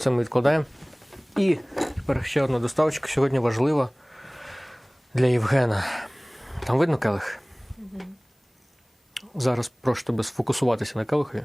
Це ми відкладаємо. І тепер ще одна доставочка сьогодні важлива для Євгена. Там видно келих? Зараз прошу тебе сфокусуватися на келихові.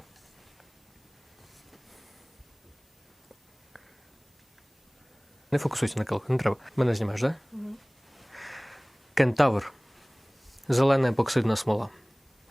Не фокусуйся на келиху, не треба. Мене знімаєш, так? Да? Кентавр. Зелена епоксидна смола.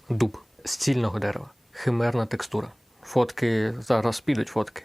Дуб з цільного дерева. Химерна текстура. Фотки зараз підуть фотки.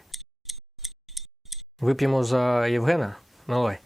Вип'ємо за Євгена? Наливай.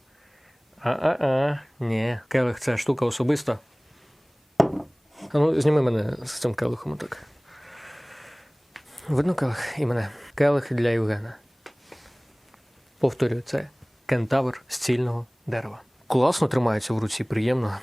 А-а-а. Ні. Келих це штука особиста. А ну, зніми мене з цим келихом отак. Видно келих і мене. Келих для Євгена. Повторюю, це кентавр з цільного дерева. Класно тримається в руці, приємно.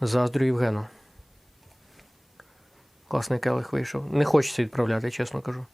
Заздрю Євгену. Класний келих вийшов. Не хочеться відправляти, чесно кажу.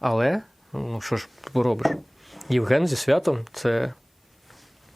Але, ну що ж поробиш? Євген зі святом це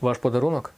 ваш подарунок.